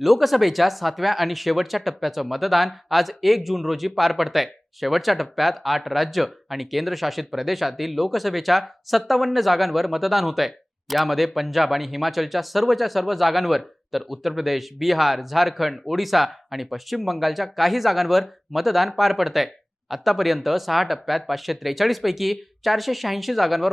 लोकसभेच्या सातव्या आणि शेवटच्या टप्प्याचं मतदान आज एक जून रोजी पार पडतंय. शेवटच्या टप्प्यात आठ राज्य आणि केंद्रशासित प्रदेशातील लोकसभेच्या सत्तावन्न जागांवर मतदान होत आहे यामध्ये पंजाब आणि हिमाचलच्या सर्वच्या सर्व जागांवर तर उत्तर प्रदेश बिहार झारखंड ओडिसा आणि पश्चिम बंगालच्या काही जागांवर मतदान पार पडतंय. आतापर्यंत सहा टप्प्यात पाचशे त्रेचाळीस पैकी चारशे शहाऐंशी जागांवर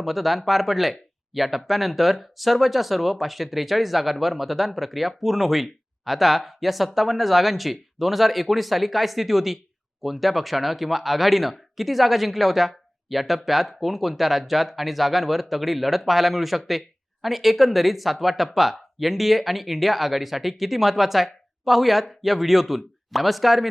मतदान पार पडलंय. या टप्प्यानंतर सर्वच्या सर्व पाचशे त्रेचाळीस जागांवर मतदान प्रक्रिया पूर्ण होईल. आता या सत्तावन्न जागांची दोन हजार एकोणीस साली काय स्थिती होती? कोणत्या पक्षानं किंवा आघाडीनं किती जागा जिंकल्या होत्या? या टप्प्यात कोणकोणत्या राज्यात आणि जागांवर तगडी लढत पाहायला मिळू शकते? आणि एकंदरीत सातवा टप्पा एनडीए आणि इंडिया आघाडीसाठी किती महत्त्वाचा आहे? पाहूयात या व्हिडिओतून. नमस्कार मी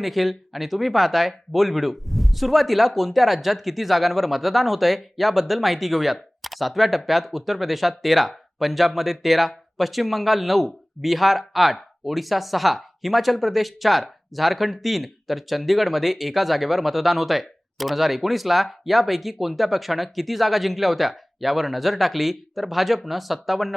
निखिल आणि तुम्ही पाहताय बोल व्हिडिओ सुरुवातीला कोणत्या राज्यात किती जागांवर मतदान होतंय याबद्दल माहिती घेऊयात. सातव्या टप्प्यात उत्तर प्रदेशात तेरा पंजाबमध्ये तेरा पश्चिम बंगाल नऊ बिहार आठ ओडिसा सहा हिमाचल प्रदेश चार झारखंड तीन तर चंदीगडमध्ये एका जागेवर मतदान होत आहे दोन हजार एकोणीसला यापैकी कोणत्या पक्षानं किती जागा जिंकल्या होत्या यावर नजर टाकली तर भाजपनं सत्तावन्न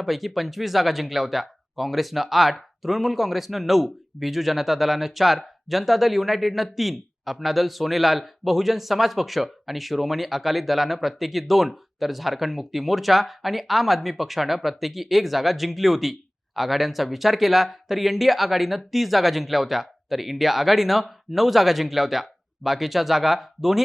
पैकी पंचवीस जागा जिंकल्या होत्या. काँग्रेसनं आठ तृणमूल काँग्रेसनं नऊ बिजू जनता दलानं चार जनता दल युनायटेडनं तीन अपना दल सोनेलाल बहुजन समाज पक्ष आणि शिरोमणी अकाली दलानं प्रत्येकी दोन तर झारखंड मुक्ती मोर्चा आणि आम आदमी पक्षानं प्रत्येकी एक जागा जिंकली होती. आघाड्यांचा विचार केला तर एनडीए आघाडीनं तीस जागा जिंकल्या होत्या. तर इंडिया आघाडीनं नऊ जागा जिंकल्या होत्या. बाकीच्या जागा दोन्ही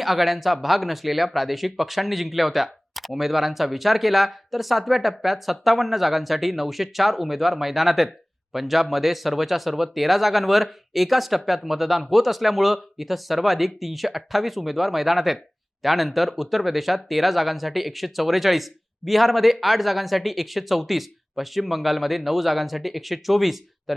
आघाड्यांचा भाग नसलेल्या प्रादेशिक पक्षांनी जिंकल्या होत्या. उमेदवारांचा विचार केला तर सातव्या टप्प्यात सत्तावन्न जागांसाठी नऊशे चार उमेदवार मैदानात आहेत. पंजाबमध्ये सर्वच्या सर्व तेरा जागांवर एकाच टप्प्यात मतदान होत असल्यामुळं इथं सर्वाधिक तीनशे अठ्ठावीस उमेदवार मैदानात आहेत. त्यानंतर उत्तर प्रदेशात तेरा जागांसाठी एकशे चौवेचाळीस बिहारमध्ये आठ जागांसाठी एकशे चौतीस पश्चिम बंगालमध्ये नऊ जागांसाठी एकशे चोवीस तर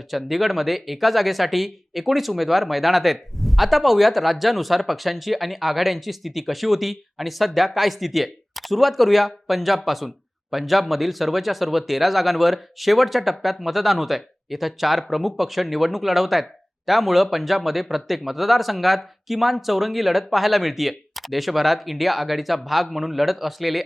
चंदीगडमध्ये एका जागेसाठी एकोणीस उमेदवार मैदानात आहेत. आता पाहूयात राज्यानुसार पक्षांची आणि आघाड्यांची स्थिती कशी होती आणि सध्या काय स्थिती आहे. सुरुवात करूया पंजाबपासून. पंजाबमधील सर्वच्या सर्व तेरा जागांवर शेवटच्या टप्प्यात मतदान होत आहे. इथं चार प्रमुख पक्ष निवडणूक लढवत आहेत त्यामुळं पंजाबमध्ये प्रत्येक मतदारसंघात किमान चौरंगी लढत पाहायला मिळतीये. देशभरात इंडिया आघाडीचा भाग म्हणून लढत असलेले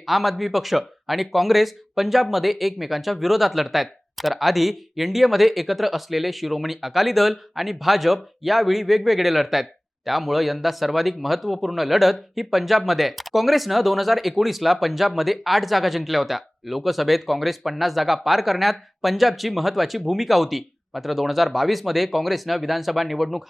आम आदमी पक्ष आणि काँग्रेस पंजाबमध्ये एकमेकांच्या विरोधात लढतायत. तर आधी एनडीएमध्ये एकत्र असलेले शिरोमणी अकाली दल आणि भाजप यावेळी वेगवेगळे लढतायत. त्यामुळं यंदा सर्वाधिक महत्त्वपूर्ण लढत ही पंजाबमध्ये आहे. काँग्रेसनं दोन हजार एकोणीसला पंजाबमध्ये आठ जागा जिंकल्या होत्या. लोकसभेत काँग्रेस पन्नास जागा पार करण्यात पंजाबची महत्वाची भूमिका होती. मात्र दोन हजार बावीसमध्ये काँग्रेसनं विधानसभा निवडणूक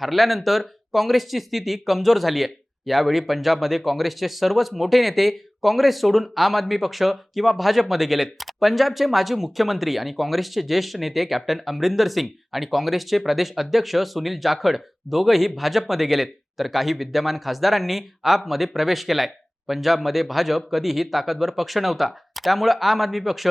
हरल्यानंतर काँग्रेसची स्थिती कमजोर झाली आहे यावेळी पंजाबमध्ये काँग्रेसचे सर्वच मोठे नेते काँग्रेस सोडून आम आदमी पक्ष किंवा भाजपमध्ये गेलेत. पंजाबचे माजी मुख्यमंत्री आणि काँग्रेसचे ज्येष्ठ नेते कॅप्टन अमरिंदर सिंग आणि काँग्रेसचे प्रदेश अध्यक्ष सुनील जाखड दोघंही भाजपमध्ये गेलेत. तर काही विद्यमान खासदारांनी आपमध्ये प्रवेश केलाय. पंजाबमध्ये भाजप कधीही ताकदवर पक्ष नव्हता. त्यामुळे आम आदमी पक्ष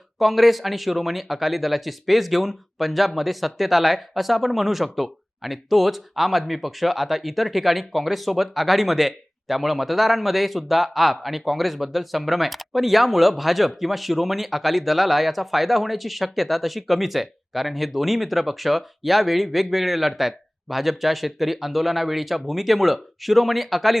काँग्रेस आणि शिरोमणी अकाली दलाची स्पेस घेऊन पंजाबमध्ये सत्तेत आलाय असं आपण म्हणू शकतो. आणि तोच आम आदमी पक्ष आता इतर ठिकाणी काँग्रेससोबत आघाडीमध्ये आहे. त्यामुळे मतदारांमध्ये सुद्धा आप आणि काँग्रेसबद्दल संभ्रम आहे. पण यामुळं भाजप किंवा शिरोमणी अकाली दलाला याचा फायदा होण्याची शक्यता तशी कमीच आहे. कारण हे दोन्ही मित्रपक्ष यावेळी वेगवेगळे लढतायत. भाजपच्या शेतकरी आंदोलनावेळीच्या भूमिकेमुळं शिरोमणी अकाली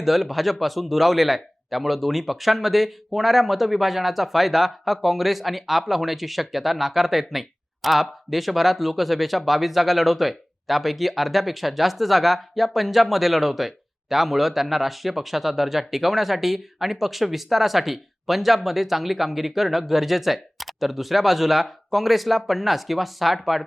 दल भाजपपासून दुरावलेला आहे. त्यामुळे दोन्ही पक्षांमध्ये होणाऱ्या मतविभाजनाचा फायदा हा काँग्रेस आणि आपला होण्याची शक्यता नाकारता येत नाही. आप देशभरात लोकसभेच्या बावीस जागा लढवतोय. त्यापैकी अर्ध्यापेक्षा जास्त जागा या पंजाबमध्ये लढवतोय. त्यामुळं त्यांना राष्ट्रीय पक्षाचा दर्जा टिकवण्यासाठी आणि पक्ष विस्तारासाठी पंजाबमध्ये चांगली कामगिरी करणं गरजेचं आहे तर दुसऱ्या बाजूला काँग्रेसला पन्नास किंवा साठ पाठ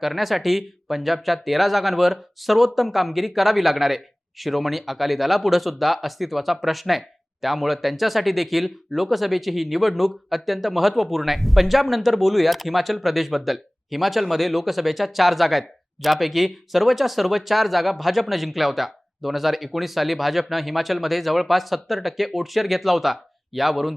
करण्यासाठी पंजाबच्या तेरा जागांवर सर्वोत्तम कामगिरी करावी लागणार आहे. शिरोमणी अकाली दलापुढे सुद्धा अस्तित्वाचा प्रश्न आहे. त्यामुळे त्यांच्यासाठी देखील लोकसभेची ही निवडणूक अत्यंत महत्त्वपूर्ण आहे. पंजाब नंतर बोलूयात हिमाचल प्रदेशबद्दल. हिमाचलमध्ये लोकसभेच्या चार जागा आहेत. ज्यापैकी सर्वच्या सर्व चार जागा भाजपनं जिंकल्या होत्या. दोन हजार एकोणीस साली भाजपनं हिमाचलमध्ये जवळपास सत्तर टक्के ओटशेअर घेतला होता. यावरून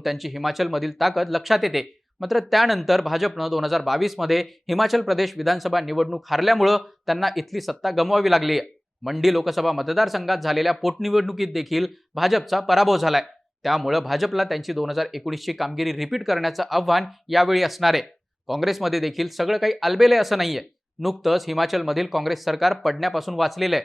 त्यांची हिमाचलमधील ताकद लक्षात येते. मात्र त्यानंतर भाजपनं दोन हजार बावीसमध्ये हिमाचल प्रदेश विधानसभा निवडणूक हारल्यामुळं त्यांना इथली सत्ता गमवावी लागली आहे मंडी लोकसभा मतदारसंघात झालेल्या पोटनिवडणुकीत देखील भाजपचा पराभव झालाय. त्यामुळं भाजपला त्यांची दोन हजार एकोणीसची कामगिरी रिपीट करण्याचं आव्हान यावेळी असणार आहे. काँग्रेसमध्ये देखील सगळं काही अलबेले असं नाहीये. नुकतंच हिमाचलमधील काँग्रेस सरकार पडण्यापासून वाचलेलं आहे.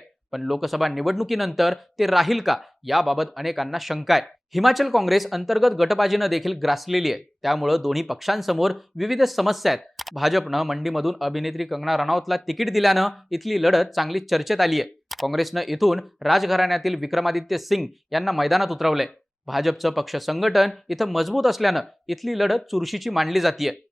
पण लोकसभा निवडणुकीनंतर ते राहील का? याबाबत अनेकांना शंका आहे. हिमाचल काँग्रेस अंतर्गत गटबाजीनं देखील ग्रासलेली आहे. त्यामुळं दोन्ही पक्षांसमोर विविध समस्या आहेत. भाजपनं मंडीमधून अभिनेत्री कंगना रनौतला तिकीट दिल्यानं इथली लढत चांगली चर्चेत आली आहे. काँग्रेसनं इथून राजघराण्यातील विक्रमादित्य सिंग यांना मैदानात उतरवलंय. भाजपचं पक्ष संघटन इथं मजबूत असल्यानं इथली लढत चुरशीची मांडली जातीये.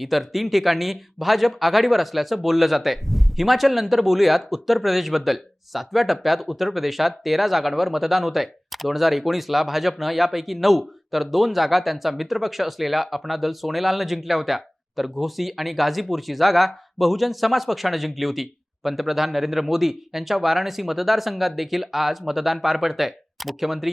इतर तीन ठिकाणी भाजप आघाडीवर असल्याचं बोललं जात आहे हिमाचल नंतर बोलूयात उत्तर प्रदेशबद्दल. सातव्या टप्प्यात उत्तर प्रदेशात तेरा जागांवर मतदान होत आहे दोन हजार एकोणीसला भाजपनं यापैकी नऊ तर दोन जागा त्यांचा मित्रपक्ष असलेल्या अपना दल सोनेलालनं जिंकल्या होत्या. तर घोसी आणि गाझीपूरची जागा बहुजन समाज पक्षानं जिंकली होती. पंतप्रधान नरेंद्र मोदी यांच्या वाराणसी मतदारसंघात देखील आज मतदान पार पडत आहे मुख्यमंत्री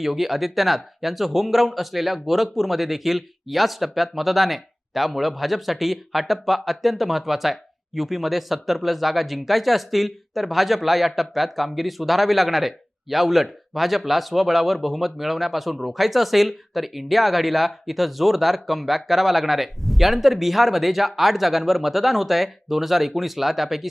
योगी आदित्यनाथ यांचं होमग्राऊंड असलेल्या गोरखपूरमध्ये देखील याच टप्प्यात मतदान आहे. त्यामुळं भाजपसाठी हा टप्पा अत्यंत महत्त्वाचा आहे. युपीमध्ये सत्तर प्लस जागा जिंकायच्या असतील तर भाजपला या टप्प्यात कामगिरी सुधारावी लागणार आहे. या उलट भाजपला स्वबळावर बहुमत मिळवण्यापासून रोखायचं असेल तर इंडिया आघाडीला इथं जोरदार कमबॅक करावा लागणार आहे. यानंतर बिहारमध्ये ज्या आठ जागांवर मतदान होत आहे दोन हजार एकोणीसला त्यापैकी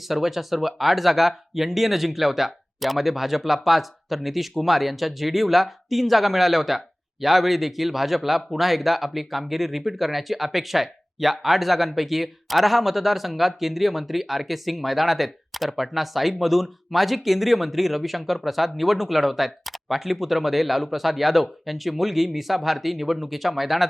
सर्वच्या सर्व आठ जागा एनडीएनं जिंकल्या होत्या. यामध्ये भाजपला पाच तर नितीश कुमार यांच्या जेडीयूला तीन जागा मिळाल्या होत्या. यावेळी देखील भाजपला पुन्हा एकदा आपली कामगिरी रिपीट करण्याची अपेक्षा आहे. या आठ जागांपैकी आरहा मतदारसंघात केंद्रीय मंत्री आर के सिंग मैदानात आहेत. तर पटना साहिबमधून माजी केंद्रीय मंत्री रविशंकर प्रसाद निवडणूक लढवत आहेत. पाटलीपुत्रमध्ये लालू प्रसाद यादव यांची मुलगी मिसा भारती निवडणुकीच्या मैदानात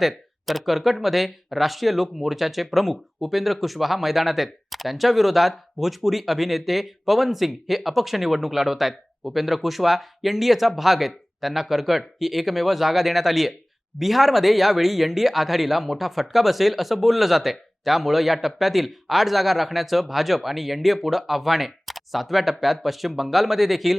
आहेत. तर कर्कटमध्ये राष्ट्रीय लोक मोर्चाचे प्रमुख उपेंद्र कुशवाहा मैदानात आहेत. त्यांच्या विरोधात भोजपुरी अभिनेते पवन सिंग हे अपक्ष निवडणूक लढवत आहेत. उपेंद्र कुशवाहा एनडीएचा भाग आहेत. त्यांना कर्कट ही एकमेव जागा देण्यात आली आहे. बिहारमध्ये यावेळी एनडीए आघाडीला मोठा फटका बसेल असं बोललं जात आहे त्यामुळं या टप्प्यातील आठ जागा राखण्याचं भाजप आणि एनडीए पुढं आव्हान आहे. सातव्या टप्प्यात पश्चिम बंगालमध्ये देखील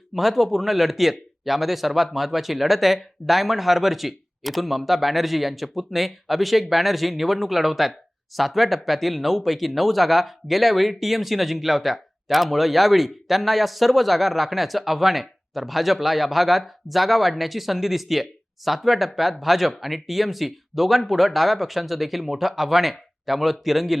महत्त्वपूर्ण लढती आहेत. यामध्ये सर्वात महत्वाची लढत आहे डायमंड हार्बरची. इथून ममता बॅनर्जी यांचे पुतणे अभिषेक बॅनर्जी निवडणूक लढवत आहेत. सातव्या टप्प्यातील नऊ पैकी नऊ जागा गेल्यावेळी टीएमसीनं जिंकल्या होत्या. त्यामुळं यावेळी त्यांना या सर्व जागा राखण्याचं आव्हान आहे. तर भाजपला या भागात जागा वाढण्याची संधी दिसतीये. सातव्या टप्प्यात भाजप आणि टीएमसी दोघांपुढं डाव्या पक्षांचं देखील मोठं आव्हान आहे. त्यामुळे तिरंगी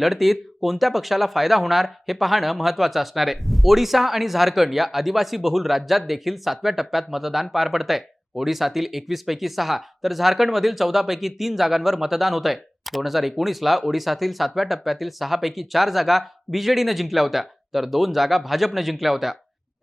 लढतीत कोणत्या पक्षाला फायदा होणार हे पाहणं महत्वाचं असणार आहे. ओडिसा आणि झारखंड या आदिवासी बहुल राज्यात देखील सातव्या टप्प्यात मतदान पार पडत आहे ओडिसातील एकवीस पैकी सहा तर झारखंडमधील चौदा पैकी तीन जागांवर मतदान होत आहे दोन हजार एकोणीसला ओडिसातील सातव्या टप्प्यातील सहा पैकी चार जागा बीजेडीनं जिंकल्या होत्या तर दोन जागा भाजपनं जिंकल्या होत्या.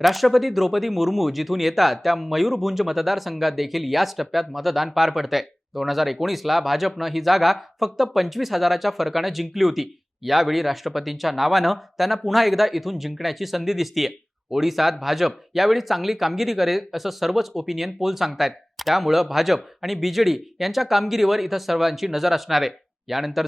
राष्ट्रपती द्रौपदी मुर्मू जिथून येतात त्या मयूरभुंज मतदारसंघात देखील याच टप्प्यात मतदान पार पडतंय. दोन हजार एकोणीसला भाजपनं ही जागा फक्त पंचवीस हजाराच्या फरकानं जिंकली होती. यावेळी राष्ट्रपतींच्या नावानं त्यांना पुन्हा एकदा इथून जिंकण्याची संधी दिसतीये. ओडिसात भाजप यावेळी चांगली कामगिरी करेल असं सर्वच ओपिनियन पोल सांगतायत. त्यामुळं भाजप आणि बीजेडी यांच्या कामगिरीवर इथं सर्वांची नजर असणार आहे. यानंतर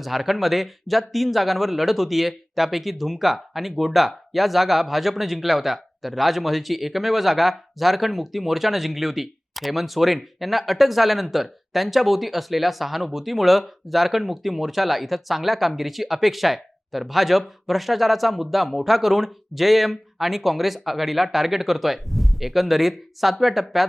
झारखंडमध्ये ज्या तीन जागांवर लढत होतीये त्यापैकी धुमका आणि गोड्डा या जागा भाजपनं जिंकल्या होत्या. तर राजमहलची एकमेव जागा झारखंड मुक्ती मोर्चानं जिंकली होती. हेमंत सोरेन यांना अटक झाल्यानंतर त्यांच्या भोवती असलेल्या सहानुभूतीमुळं झारखंड मुक्ती मोर्चाला इथं चांगल्या कामगिरीची अपेक्षा आहे. तर भाजप भ्रष्टाचाराचा मुद्दा मोठा करून जे एम आणि काँग्रेस आघाडीला टार्गेट करतोय. एकंदरीत सातव्या टप्प्यात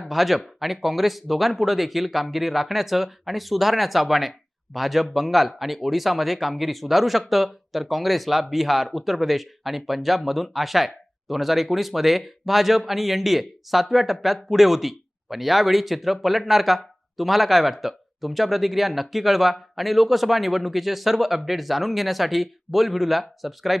भाजप आणि काँग्रेस दोघांपुढे देखील कामगिरी राखण्याचं आणि सुधारण्याचं आव्हान आहे. भाजप बंगाल आणि ओडिसामध्ये कामगिरी सुधारू शकतं तर काँग्रेसला बिहार उत्तर प्रदेश आणि पंजाबमधून आशा आहे. दोन हजार एकोणीसमध्ये भाजप आणि एनडीए सातव्या टप्प्यात पुढे होती. पण यावेळी चित्र पलटणार का? तुम्हाला काय वाटतं? तुमच्या प्रतिक्रिया नक्की कळवा आणि लोकसभा निवडणुकीचे सर्व अपडेट जाणून घेण्यासाठी बोलभिडूला सबस्क्राईब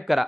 करा.